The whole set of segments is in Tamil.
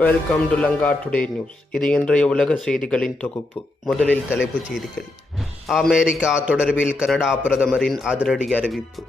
Welcome to Lanka today news இது இன்றைய உலக செய்திகளின் தொகுப்பு. முதலில் தலைப்புச் செய்திகள். அமெரிக்கா தொடர்பில் கனடா பிரதமரின் அதிரடி அறிவிப்பு.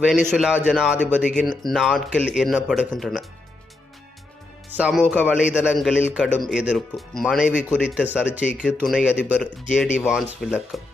வெனிசுலா ஜனாதிபதியின் நாட்கள் எண்ணப்படுகின்றன. சமூக வலைதளங்களில் கடும் எதிர்ப்பு. மனைவி குறித்த சர்ச்சைக்கு துணை அதிபர் ஜேடி வான்ஸ் விளக்கம்.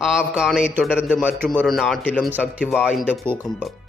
ஆப்கானை தொடர்ந்து மற்றுமொரு நாட்டிலும் சக்தி வாய்ந்த பூகம்பம்.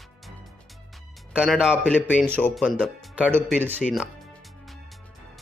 கனடா பிலிப்பைன்ஸ் ஒப்பந்தம் கடுப்பில் சீனா.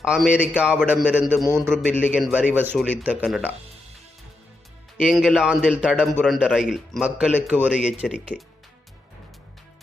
அமெரிக்காவிடமிருந்து மூன்று பில்லியன் வரி வசூலித்த கனடா. இங்கிலாந்தில் தடம் புரண்ட ரயில் மக்களுக்கு ஒரு எச்சரிக்கை.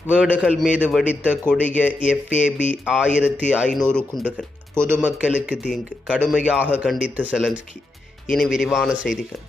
வீடுகள் மீது வெடித்த கொடிய எஃப்ஏபி ஆயிரத்தி ஐநூறு குண்டுகள். பொதுமக்களுக்கு தீங்கு. கடுமையாக கண்டித்த செலன்ஸ்கி. இனி விரிவான செய்திகள்.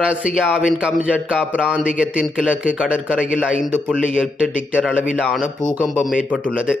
ரஷ்யாவின் கம்ஜட்கா பிராந்தியத்தின் கிழக்கு கடற்கரையில் ஐந்து புள்ளி எட்டு டிக்டர் அளவிலான பூகம்பம் ஏற்பட்டுள்ளது.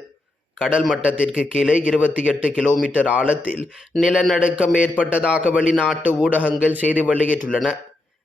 கடல் மட்டத்திற்கு கீழே இருபத்தி எட்டு கிலோமீட்டர் ஆழத்தில் நிலநடுக்கம் ஏற்பட்டதாக வெளிநாட்டு ஊடகங்கள் செய்தி வெளியிட்டுள்ளன.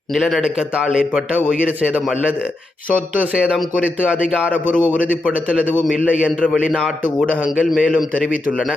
நிலநடுக்கத்தால் ஏற்பட்ட உயிர் சேதம் அல்லது சொத்து சேதம் குறித்து அதிகாரப்பூர்வ உறுதிப்படுத்தல் எதுவும் இல்லை என்று வெளிநாட்டு ஊடகங்கள் மேலும் தெரிவித்துள்ளன.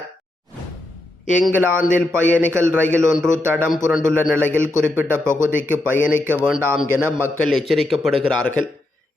இங்கிலாந்தில் பயணிகள் ரயில் ஒன்று தடம் புரண்டுள்ள நிலையில் குறிப்பிட்ட பகுதிக்கு பயணிக்க வேண்டாம் என மக்கள் எச்சரிக்கப்படுகிறார்கள்.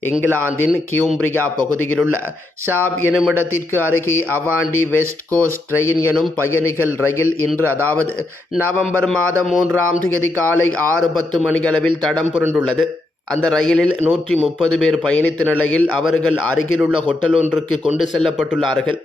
இங்கிலாந்தின் கியூம்பிரியா பகுதியிலுள்ள ஷாப் எனுமிடத்திற்கு அருகே அவாண்டி வெஸ்ட் கோஸ்ட் ட்ரெயின் எனும் பயணிகள் ரயில் இன்று அதாவது நவம்பர் மாதம் மூன்றாம் தேதி காலை ஆறு பத்து மணியளவில் தடம் புரண்டுள்ளது. அந்த ரயிலில் நூற்றி முப்பது பேர் பயணித்த நிலையில் அவர்கள் அருகிலுள்ள ஹோட்டல் ஒன்றுக்கு கொண்டு செல்லப்பட்டுள்ளார்கள்.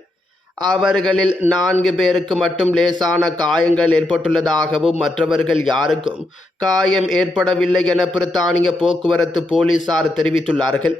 அவர்களில் நான்கு பேருக்கு மட்டும் லேசான காயங்கள் ஏற்பட்டுள்ளதாகவும் மற்றவர்கள் யாருக்கும் காயம் ஏற்படவில்லை என பிரித்தானிய போக்குவரத்து போலீசார் தெரிவித்துள்ளார்கள்.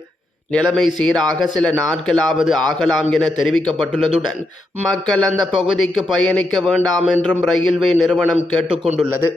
நிலைமை சீராக சில நாட்களாவது ஆகலாம் என தெரிவிக்கப்பட்டுள்ளதுடன் மக்கள் அந்த பகுதிக்கு பயணிக்க வேண்டாம் என்றும் ரயில்வே நிறுவனம் கேட்டுக்கொண்டுள்ளது.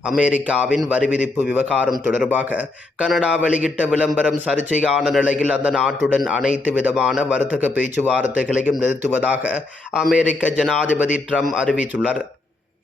அமெரிக்காவின் வரிவிதிப்பு விவகாரம் தொடர்பாக கனடா வெளியிட்ட விளம்பரம் சர்ச்சையான நிலையில் அந்த நாட்டுடன் அனைத்து விதமான வர்த்தக பேச்சுவார்த்தைகளையும் நிறுத்துவதாக அமெரிக்க ஜனாதிபதி ட்ரம்ப் அறிவித்துள்ளார்.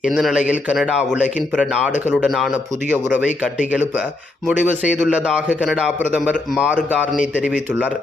இந்த நிலையில் கனடா உலகின் பிற நாடுகளுடனான புதிய உறவை கட்டியெழுப்ப முடிவு செய்துள்ளதாக கனடா பிரதமர் மார்கார்னி தெரிவித்துள்ளார்.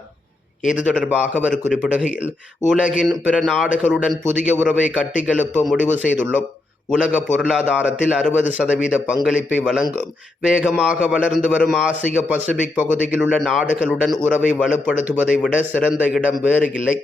இது தொடர்பாக அவர் குறிப்பிடுகையில் உலகின் பிற நாடுகளுடன் புதிய உறவை கட்டியெழுப்ப முடிவு செய்துள்ளோம். உலக பொருளாதாரத்தில் அறுபது சதவீத பங்களிப்பை வழங்கும் வேகமாக வளர்ந்து வரும் ஆசிய பசிபிக் பகுதியில் உள்ள நாடுகளுடன் உறவை வலுப்படுத்துவதை விட சிறந்த இடம் வேறு இல்லை.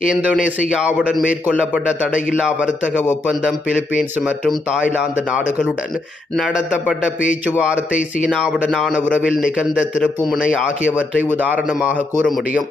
இந்தோனேசியாவுடன் மேற்கொள்ளப்பட்ட தடையில்லா வர்த்தக ஒப்பந்தம் பிலிப்பீன்ஸ் மற்றும் தாய்லாந்து நாடுகளுடன் நடத்தப்பட்ட பேச்சுவார்த்தை சீனாவுடனான உறவில் நிகழ்ந்த திருப்புமுனை ஆகியவற்றை உதாரணமாக கூற முடியும்.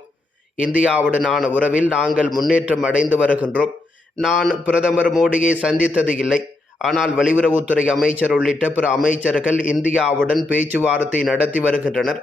இந்தியாவுடனான உறவில் நாங்கள் முன்னேற்றம் அடைந்து வருகின்றோம். நான் பிரதமர் மோடியை சந்தித்தது இல்லை. ஆனால் வெளியுறவுத்துறை அமைச்சர் உள்ளிட்ட பிற அமைச்சர்கள் இந்தியாவுடன் பேச்சுவார்த்தை நடத்தி வருகின்றனர்.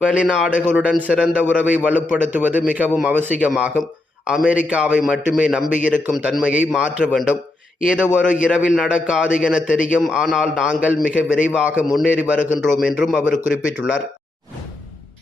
வெளிநாடுகளுடன் சிறந்த உறவை வலுப்படுத்துவது மிகவும் அவசியமாகும். அமெரிக்காவை மட்டுமே நம்பியிருக்கும் தன்மையை மாற்ற வேண்டும். இது ஒரு இரவில் நடக்காது என தெரியும். ஆனால் நாங்கள் மிக விரைவாக முன்னேறி வருகின்றோம் என்றும் அவர் குறிப்பிட்டுள்ளார்.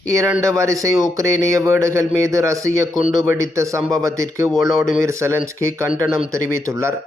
இரண்டு வரிசை உக்ரைனிய வீடுகள் மீது ரஷ்ய குண்டு வெடித்த சம்பவத்திற்கு ஒலோடிமிர் செலன்ஸ்கி கண்டனம் தெரிவித்துள்ளார்.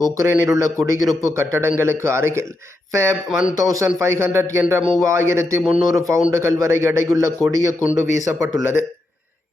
உக்ரைனில் உள்ள குடியிருப்பு கட்டடங்களுக்கு அருகில் ஃபேப் ஒன் தௌசண்ட் ஃபைவ் ஹண்ட்ரட் என்ற மூவாயிரத்தி முந்நூறு பவுண்டுகள் வரை எடையுள்ள கொடிய குண்டு வீசப்பட்டுள்ளது.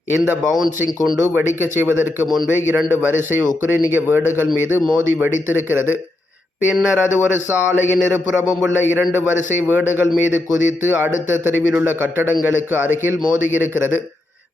இந்த பவுன்சிங் குண்டு வெடிக்கச் செய்வதற்கு முன்பே இரண்டு வரிசை உக்ரைனிய வீடுகள் மீது மோதி வெடித்திருக்கிறது. பின்னர் அது ஒரு சாலையின் இருபுறமும் உள்ள இரண்டு வரிசை வீடுகள் மீது குதித்து அடுத்த தெருவில் உள்ள கட்டடங்களுக்கு அருகில் மோதியிருக்கிறது.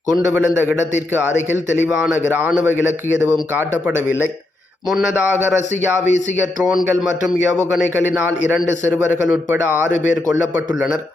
குண்டு விழுந்த இடத்திற்கு அருகில் தெளிவான இராணுவ இலக்கு எதுவும் காட்டப்படவில்லை. முன்னதாக ரஷ்யா வீசிய ட்ரோன்கள் மற்றும் ஏவுகணைகளினால் இரண்டு சிறுவர்கள் உட்பட ஆறு பேர் கொல்லப்பட்டுள்ளனர்.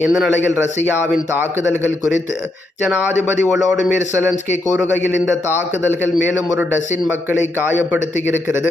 இந்த நிலையில் ரஷ்யாவின் தாக்குதல்கள் குறித்து ஜனாதிபதி ஒலோடிமிர் செலன்ஸ்கி கூறுகையில் இந்த தாக்குதல்கள் மேலும் ஒரு டசின் மக்களை காயப்படுத்தியிருக்கிறது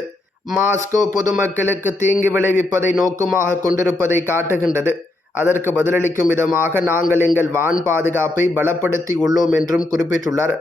மாஸ்கோ பொதுமக்களுக்கு தீங்கு விளைவிப்பதை நோக்கமாக கொண்டிருப்பதை காட்டுகின்றது. அதற்கு பதிலளிக்கும் விதமாக நாங்கள் எங்கள் வான் பாதுகாப்பை பலப்படுத்தி உள்ளோம் என்றும் குறிப்பிட்டுள்ளார்.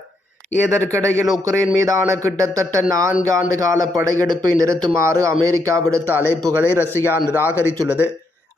இதற்கிடையில் உக்ரைன் மீதான கிட்டத்தட்ட நான்கு ஆண்டு கால படையெடுப்பை நிறுத்துமாறு அமெரிக்கா விடுத்த அழைப்புகளை ரஷ்யா நிராகரித்துள்ளது.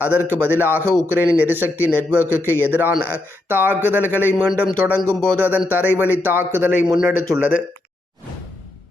அதற்கு பதிலாக உக்ரைனின் எரிசக்தி நெட்வொர்க்குக்கு எதிரான தாக்குதல்களை மீண்டும் தொடங்கும் போது அதன் தரைவழி தாக்குதலை முன்னெடுத்துள்ளது.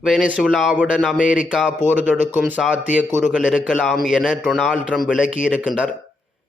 வெனிசுலாவுடன் அமெரிக்கா போர் தொடுக்கும் சாத்தியக்கூறுகள் இருக்கலாம் என டொனால்ட் ட்ரம்ப் விளக்கியிருக்கின்றார்.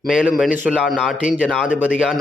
மேலும் வெனிசுலா நாட்டின் ஜனாதிபதியான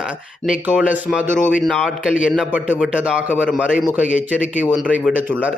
நிக்கோலஸ் மதுரோவின் நாட்கள் எண்ணப்பட்டு விட்டதாக அவர் மறைமுக எச்சரிக்கை ஒன்றை விடுத்துள்ளார்.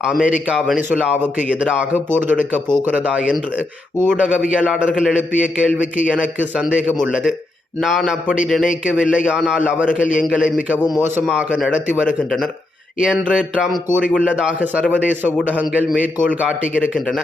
அமெரிக்கா வெனிசுலாவுக்கு எதிராக போர் தொடுக்க போகிறதா என்று ஊடகவியலாளர்கள் எழுப்பிய கேள்விக்கு எனக்கு சந்தேகம் உள்ளது நான் அப்படி நினைக்கவில்லை ஆனால் அவர்கள் எங்களை மிகவும் மோசமாக நடத்தி வருகின்றனர். என்று ட்ரம்ப் கூறியுள்ளதாக சர்வதேச ஊடகங்கள் மேற்கோள் காட்டியிருக்கின்றன.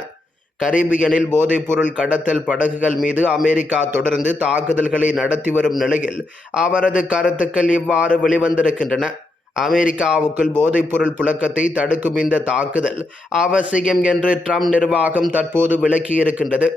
கரீபியனில் போதைப்பொருள் கடத்தல் படகுகள் மீது அமெரிக்கா தொடர்ந்து தாக்குதல்களை நடத்தி வரும் நிலையில் அவரது கருத்துக்கள் இவ்வாறு வெளிவந்திருக்கின்றன. அமெரிக்காவுக்குள் போதைப்பொருள் புழக்கத்தை தடுக்கும் இந்த தாக்குதல் அவசியம் என்று ட்ரம்ப் நிர்வாகம் தற்போது விளக்கியிருக்கின்றது.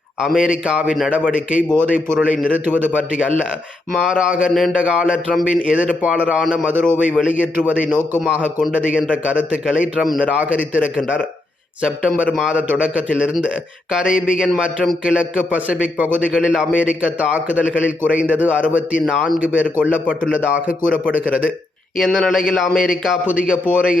அமெரிக்காவின் நடவடிக்கை போதைப் பொருளை நிறுத்துவது பற்றி அல்ல. மாறாக நீண்டகால ட்ரம்பின் எதிர்ப்பாளரான மதுரோவை வெளியேற்றுவதை நோக்கமாக கொண்டது என்ற கருத்துக்களை ட்ரம்ப் நிராகரித்திருக்கின்றார். செப்டம்பர் மாத தொடக்கத்திலிருந்து கரீபியன் மற்றும் கிழக்கு பசிபிக் பகுதிகளில் அமெரிக்க தாக்குதல்களில் குறைந்தது அறுபத்தி நான்கு பேர் கொல்லப்பட்டுள்ளதாக கூறப்படுகிறது. இந்த நிலையில் அமெரிக்கா புதிய போரை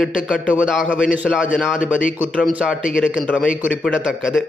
இட்டுக்கட்டுவதாக வெனிசுலா ஜனாதிபதி குற்றம் சாட்டியிருக்கின்றமை குறிப்பிடத்தக்கது.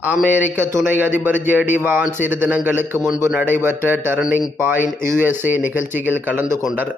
அமெரிக்க துணை அதிபர் ஜேடி வான் சிறு தினங்களுக்கு முன்பு நடைபெற்ற டர்னிங் பாயிண்ட் யுஎஸ்ஏ நிகழ்ச்சியில் கலந்து கொண்டார்.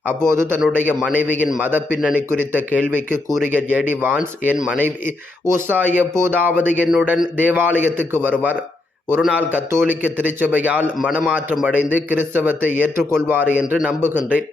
அப்போது தன்னுடைய மனைவியின் மத பின்னணி குறித்த கேள்விக்கு கூறிய ஜேடி வான்ஸ் என் மனைவி உஷா எப்போதாவது என்னுடன் தேவாலயத்துக்கு வருவார். ஒரு நாள் கத்தோலிக்க திருச்சபையால் மனமாற்றம் அடைந்து கிறிஸ்தவத்தை ஏற்றுக்கொள்வார் என்று நம்புகின்றேன்.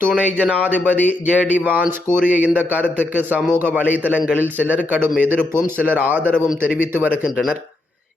துணை ஜனாதிபதி ஜேடி வான்ஸ் கூறிய இந்த கருத்துக்கு சமூக வலைதளங்களில் சிலர் கடும் எதிர்ப்பும் சிலர் ஆதரவும் தெரிவித்து வருகின்றனர்.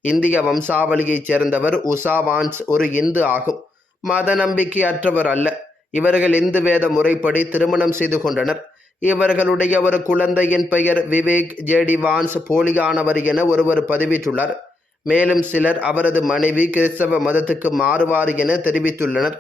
இந்திய வம்சாவளியைச் சேர்ந்தவர் உஷா வான்ஸ் ஒரு இந்து ஆகும். மத நம்பிக்கை அற்றவர் அல்ல. இவர்கள் இந்து வேத முறைப்படி திருமணம் செய்து கொண்டனர். இவர்களுடைய ஒரு குழந்தையின் பெயர் விவேக் ஜேடி வான்ஸ் போலியானவர் என ஒருவர் பதிவிட்டுள்ளார். மேலும் சிலர் அவரது மனைவி கிறிஸ்தவ மதத்துக்கு மாறுவார் என தெரிவித்துள்ளனர்.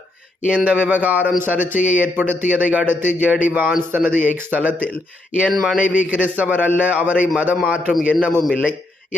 இந்த விவகாரம் சர்ச்சையை ஏற்படுத்தியதை அடுத்து ஜேடி வான்ஸ் தனது எக்ஸ் தளத்தில் என் மனைவி கிறிஸ்தவர் அல்ல அவரை மதம் மாற்றும் எண்ணமும் இல்லை.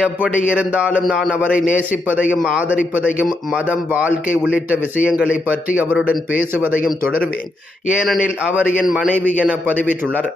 எப்படி இருந்தாலும் நான் அவரை நேசிப்பதையும் ஆதரிப்பதையும் மதம் வாழ்க்கை உள்ளிட்ட விஷயங்களை பற்றி அவருடன் பேசுவதையும் தொடர்வேன். ஏனெனில் அவர் என் மனைவி என பதிவிட்டுள்ளார்.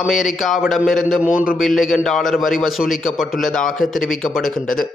அமெரிக்காவிடமிருந்து மூன்று பில்லியன் டாலர் வரி வசூலிக்கப்பட்டுள்ளதாக தெரிவிக்கப்படுகின்றது.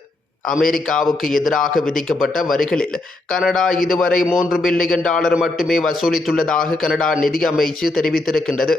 அமெரிக்காவுக்கு எதிராக விதிக்கப்பட்ட வரிகளில் கனடா இதுவரை மூன்று பில்லியன் டாலர் மட்டுமே வசூலித்துள்ளதாக கனடா நிதி அமைச்சு தெரிவித்திருக்கின்றது.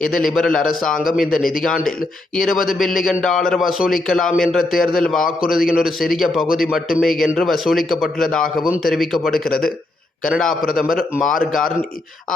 இது லிபரல் அரசாங்கம் இந்த நிதியாண்டில் இருபது பில்லியன் டாலர் வசூலிக்கலாம் என்ற தேர்தல் வாக்குறுதியின் ஒரு சிறிய பகுதி மட்டுமே என்று வசூலிக்கப்பட்டுள்ளதாகவும் தெரிவிக்கப்படுகிறது. கனடா பிரதமர் மார்கார்ன்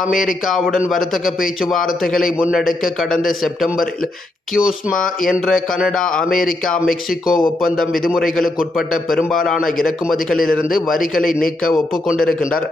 அமெரிக்காவுடன் வர்த்தக பேச்சுவார்த்தைகளை முன்னெடுக்க கடந்த செப்டம்பரில் கியூஸ்மா என்ற கனடா அமெரிக்கா மெக்சிகோ ஒப்பந்தம் விதிமுறைகளுக்கு உட்பட்ட பெரும்பாலான இறக்குமதிகளிலிருந்து வரிகளை நீக்க ஒப்புக்கொண்டிருக்கின்றார்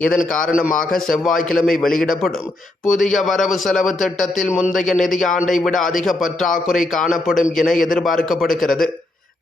இதன் காரணமாக செவ்வாய்க்கிழமை வெளியிடப்படும் புதிய வரவு செலவு திட்டத்தில் முந்தைய நிதியாண்டை விட அதிக பற்றாக்குறை காணப்படும் என எதிர்பார்க்கப்படுகிறது.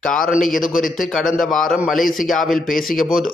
காரணி இது குறித்து கடந்த வாரம் மலேசியாவில் பேசியபோது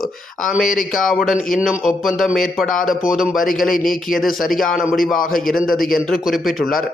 அமெரிக்காவுடன் இன்னும் ஒப்பந்தம் ஏற்படாத போதும் வரிகளை நீக்கியது சரியான முடிவாக இருந்தது என்று குறிப்பிட்டுள்ளார்.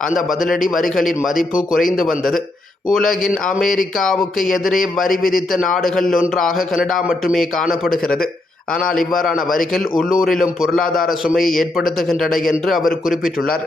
அந்த பதிலடி வரிகளின் மதிப்பு குறைந்து வந்தது. உலகின் அமெரிக்காவுக்கு எதிரே வரி விதித்த நாடுகளில் ஒன்றாக கனடா மட்டுமே காணப்படுகிறது. ஆனால் இவ்வாறான வரிகள் உள்ளூரிலும் பொருளாதார சுமையை ஏற்படுத்துகின்றன என்று அவர் குறிப்பிட்டுள்ளார்.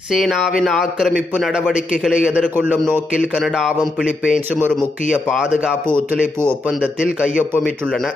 சீனாவின் ஆக்கிரமிப்பு நடவடிக்கைகளை எதிர்கொள்ளும் நோக்கில் கனடாவும் பிலிப்பைன்ஸும் ஒரு முக்கிய பாதுகாப்பு ஒத்துழைப்பு ஒப்பந்தத்தில் கையொப்பமிட்டுள்ளன.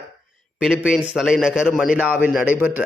பிலிப்பைன்ஸ் தலைநகர் மணிலாவில் நடைபெற்ற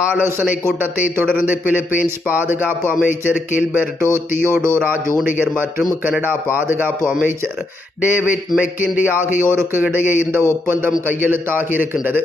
ஆலோசனை கூட்டத்தை தொடர்ந்து பிலிப்பைன்ஸ் பாதுகாப்பு அமைச்சர் கில்பெர்டோ தியோடோரா ஜூனியர் மற்றும் கனடா பாதுகாப்பு அமைச்சர் டேவிட் மெக்கிண்டி ஆகியோருக்கு இடையே இந்த ஒப்பந்தம் கையெழுத்தாகி இருக்கின்றது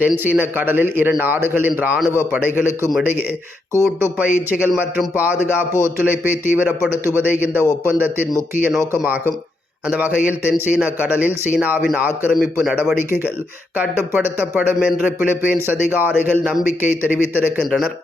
தென்சீன கடலில் இரு நாடுகளின் இராணுவ படைகளுக்கும் இடையே கூட்டு பயிற்சிகள் மற்றும் பாதுகாப்பு ஒத்துழைப்பை தீவிரப்படுத்துவதே இந்த ஒப்பந்தத்தின் முக்கிய நோக்கமாகும். அந்த வகையில் தென்சீன கடலில் சீனாவின் ஆக்கிரமிப்பு நடவடிக்கைகள் கட்டுப்படுத்தப்படும் என்று பிலிப்பைன்ஸ் அதிகாரிகள் நம்பிக்கை தெரிவித்திருக்கின்றனர்.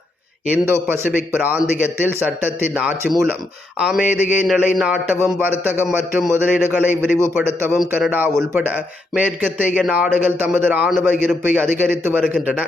இந்தோ பசிபிக் பிராந்தியத்தில் சட்டத்தின் ஆட்சி மூலம் அமைதியை நிலைநாட்டவும் வர்த்தகம் மற்றும் முதலீடுகளை விரிவுபடுத்தவும் கனடா உள்பட மேற்கத்திய நாடுகள் தமது இராணுவ இருப்பை அதிகரித்து வருகின்றன.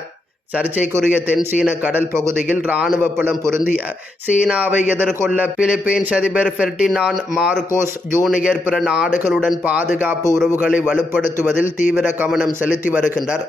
சர்ச்சைக்குரிய தென் சீன கடல் பகுதியில் இராணுவ பலம் பொருந்திய சீனாவை எதிர்கொள்ள பிலிப்பைன்ஸ் அதிபர் ஃபெர்டினான் மார்கோஸ் ஜூனியர் பிற நாடுகளுடன் பாதுகாப்பு உறவுகளை வலுப்படுத்துவதில் தீவிர கவனம் செலுத்தி வருகின்றார்.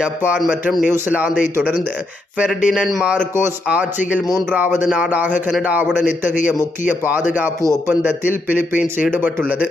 ஜப்பான் மற்றும் நியூசிலாந்தை தொடர்ந்து ஃபெர்டினன் மார்க்கோஸ் ஆட்சியில் மூன்றாவது நாடாக கனடாவுடன் இத்தகைய முக்கிய பாதுகாப்பு ஒப்பந்தத்தில் பிலிப்பைன்ஸ் ஈடுபட்டுள்ளது.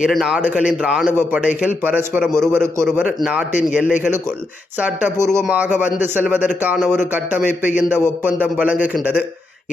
இரு நாடுகளின் இராணுவ படைகள் பரஸ்பரம் ஒருவருக்கொருவர் நாட்டின் எல்லைகளுக்குள் சட்டபூர்வமாக வந்து செல்வதற்கான ஒரு கட்டமைப்பை இந்த ஒப்பந்தம் வழங்குகின்றது.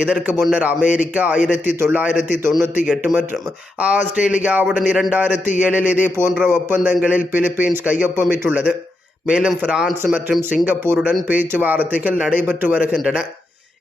இதற்கு முன்னர் அமெரிக்கா ஆயிரத்தி தொள்ளாயிரத்தி தொண்ணூற்றி எட்டு மற்றும் ஆஸ்திரேலியாவுடன் இரண்டாயிரத்தி ஏழில் இதே போன்ற ஒப்பந்தங்களில் பிலிப்பீன்ஸ் கையொப்பமிட்டுள்ளது. மேலும் பிரான்ஸ் மற்றும் சிங்கப்பூருடன் பேச்சுவார்த்தைகள் நடைபெற்று வருகின்றன.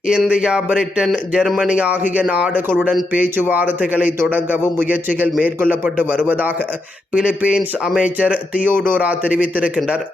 இந்தியா பிரிட்டன் ஜெர்மனி ஆகிய நாடுகளுடன் பேச்சுவார்த்தைகளை தொடங்கவும் முயற்சிகள் மேற்கொள்ளப்பட்டு வருவதாக பிலிப்பீன்ஸ் அமைச்சர் தியோடோரா தெரிவித்திருக்கின்றார்.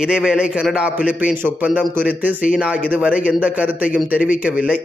இதேவேளை கனடா பிலிப்பீன்ஸ் ஒப்பந்தம் குறித்து சீனா இதுவரை எந்த கருத்தையும் தெரிவிக்கவில்லை.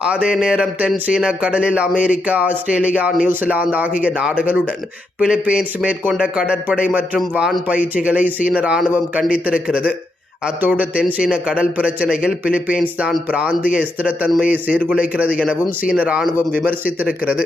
அதே நேரம் தென் சீன கடலில் அமெரிக்கா ஆஸ்திரேலியா நியூசிலாந்து ஆகிய நாடுகளுடன் பிலிப்பீன்ஸ் மேற்கொண்ட கடற்படை மற்றும் வான் பயிற்சிகளை சீன ராணுவம் கண்டித்திருக்கிறது. அத்தோடு தென்சீன கடல் பிரச்சனையில் பிலிப்பீன்ஸ் தான் பிராந்திய ஸ்திரத்தன்மையை சீர்குலைக்கிறது எனவும் சீன ராணுவம் விமர்சித்திருக்கிறது.